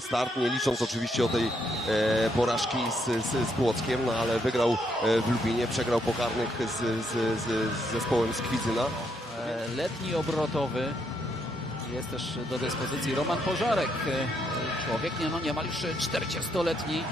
start, nie licząc oczywiście o tej e, porażki z, z, z Płockiem, no ale wygrał e, w Lubinie, przegrał pokarnych z, z, z, z zespołem z Kwidzyna. E, letni obrotowy. Jest też do dyspozycji Roman Pożarek. Człowiek nie, no, niemal już 40-letni.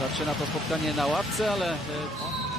Zaczyna to spotkanie na ławce, ale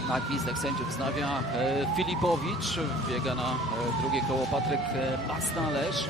na gwizdek sędziów wznawia e, Filipowicz. Biega na drugie koło Patryk Masnalesz.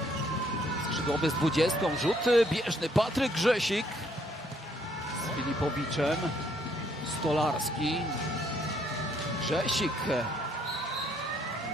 Skrzydłowy z 20. Rzut bieżny Patryk Grzesik z Filipowiczem. Stolarski. Grzesik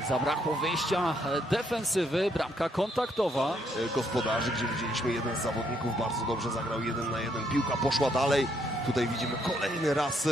Zabrakło wyjścia defensywy, bramka kontaktowa. gospodarzy, gdzie widzieliśmy jeden z zawodników bardzo dobrze zagrał jeden na jeden. Piłka poszła dalej. Tutaj widzimy kolejny raz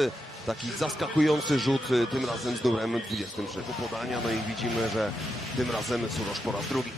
taki zaskakujący rzut, tym razem z numerem 23 podania. No i widzimy, że tym razem Surosz po raz drugi.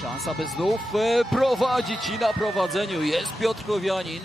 Szansa by znów e, prowadzić i na prowadzeniu jest Piotr Kowianin.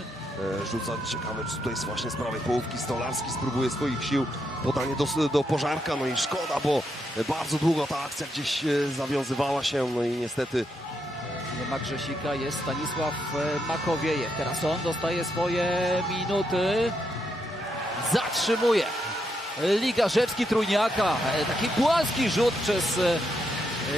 e, rzucać. Ciekawe, czy tutaj jest właśnie z prawej połówki Stolarski spróbuje swoich sił. Podanie do, do Pożarka, no i szkoda, bo bardzo długo ta akcja gdzieś e, zawiązywała się, no i niestety Nie ma Grzesika, jest Stanisław Makowiejew. Teraz on dostaje swoje minuty. Zatrzymuje. Liga Rzeczki Trójniaka. Taki płaski rzut przez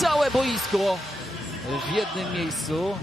całe boisko w jednym miejscu.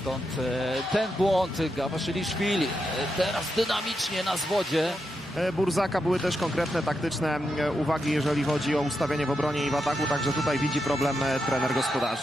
Stąd e, ten błąd Gawaszyliszwili. E, Teraz dynamicznie na zwodzie. E, Burzaka były też konkretne taktyczne uwagi, jeżeli chodzi o ustawienie w obronie i w ataku, także tutaj widzi problem e, trener gospodarz.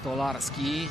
Stolarski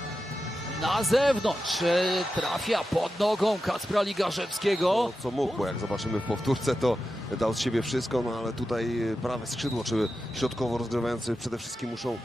na zewnątrz. E, Trafia pod nogą Kacpra Ligarzewskiego. to, co mógł, jak zobaczymy w powtórce, to dał z siebie wszystko, no ale tutaj prawe skrzydło, czy środkowo rozgrywający przede wszystkim muszą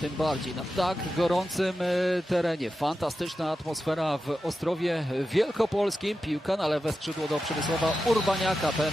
Tym bardziej na tak gorącym e, terenie. Fantastyczna atmosfera w Ostrowie Wielkopolskim. Piłka na lewe skrzydło do Przemysława Urbaniaka. Ten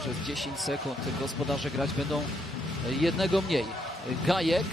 przez 10 sekund gospodarze grać będą jednego mniej. Gajek.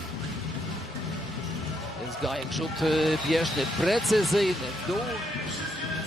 Gajek, rzut e, bieżny, precyzyjny w dół.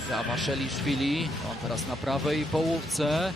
Gawaszeliszwili, on teraz na prawej połówce.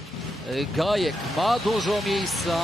E, Gajek ma dużo miejsca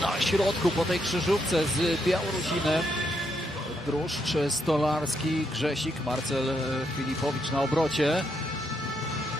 na środku po tej krzyżówce z Białorusinem. Druszcz, Stolarski, Grzesik, Marcel e, Filipowicz na obrocie.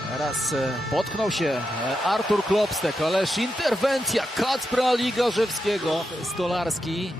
Teraz potknął się Artur Klopstek, ależ interwencja Kacpra Ligarzewskiego. Stolarski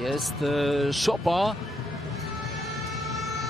jest Szopa.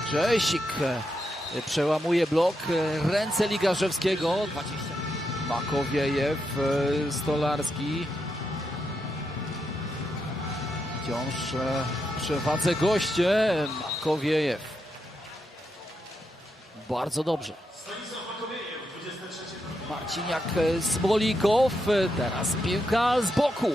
Grzesik e, przełamuje blok, e, ręce Ligarzewskiego. 20. Makowiejew, e, Stolarski. Wciąż przewadze goście. Makowiejew. Bardzo dobrze. Marciniak Smolikow. Teraz piłka z boku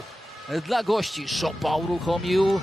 dla gości. Szopa uruchomił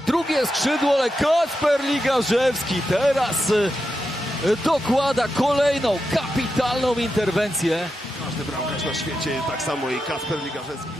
drugie skrzydło, ale Kacper Ligarzewski teraz e, dokłada kolejną kapitalną interwencję. każdy bramkarz na świecie, tak samo i Kasper Ligarzewski.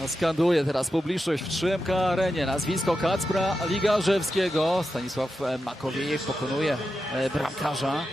No, skanduje teraz publiczność w 3MK Arenie. Nazwisko Kacpra Ligarzewskiego. Stanisław e, Makowiejew pokonuje e, bramkarza.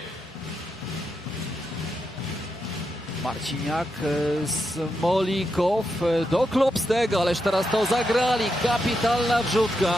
Marciniak, e, Smolikow e, do Klopstego, ależ teraz to zagrali. Kapitalna wrzutka.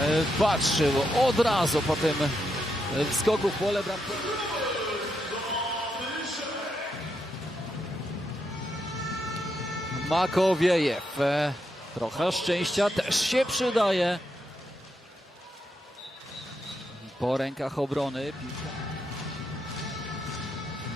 E, Patrzył od razu po tym e, wskoku w pole. Makowiejew. E, Trochę szczęścia też się przydaje. Po rękach obrony. Piłka.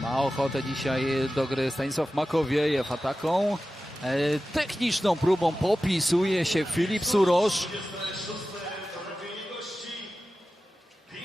Ma ochotę dzisiaj do gry Stanisław Makowiejew, a taką e, techniczną próbą popisuje się Filip Surosz.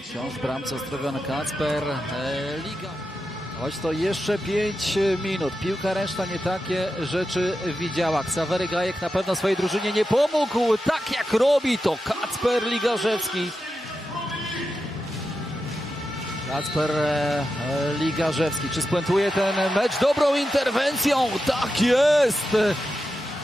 Wciąż bramce ostrowiony Kacper. E, Liga. Choć to jeszcze 5 minut. Piłka ręczna nie takie rzeczy widziała. Ksawery Gajek na pewno swojej drużynie nie pomógł. Tak jak robi to Kacper Ligarzewski. Kacper Ligarzewski. Czy spuentuje ten mecz dobrą interwencją? Tak jest!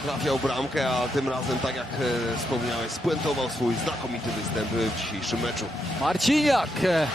Trafiał bramkę, a tym razem, tak jak e, wspomniałeś, spuentował swój znakomity występ w dzisiejszym meczu. Marciniak e,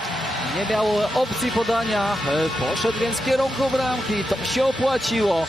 nie miał opcji podania. E, Poszedł więc w kierunku bramki. To się opłaciło.